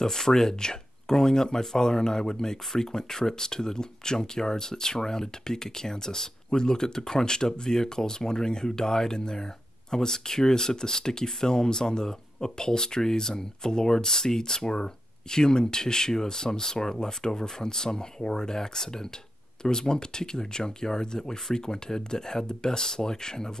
The fridge. Growing up, my father and I would make frequent trips to the junkyards that surrounded Topeka, Kansas. We'd look at the crunched up vehicles, wondering who died in there. I was curious if the sticky films on the upholsteries and veloured seats were human tissue of some sort left over from some horrid accident. There was one particular junkyard that we frequented that had the best selection of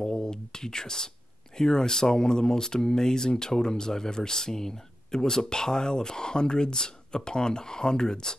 old detritus. Here I saw one of the most amazing totems I've ever seen. It was a pile of hundreds upon hundreds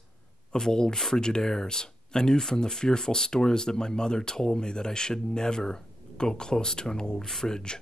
of old Frigidaires. I knew from the fearful stories that my mother told me that I should never go close to an old fridge,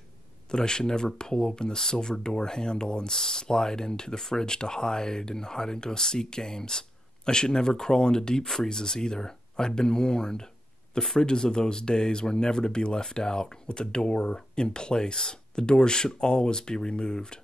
that I should never pull open the silver door handle and slide into the fridge to hide in hide and go seek games. I should never crawl into deep freezes either. I'd been warned. The fridges of those days were never to be left out with the door in place. The doors should always be removed.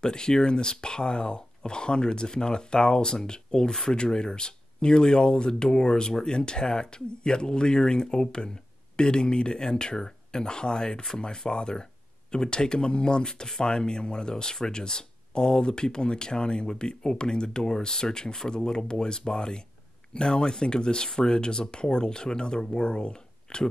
But here in this pile of hundreds, if not a thousand, old refrigerators, nearly all of the doors were intact, yet leering open, bidding me to enter and hide from my father. It would take him a month to find me in one of those fridges. All the people in the county would be opening the doors searching for the little boy's body. Now I think of this fridge as a portal to another world, to a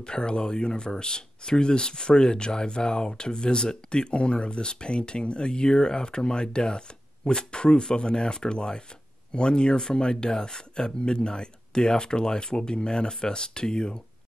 parallel universe. Through this fridge, I vow to visit the owner of this painting a year after my death with proof of an afterlife. One year from my death, at midnight, the afterlife will be manifest to you.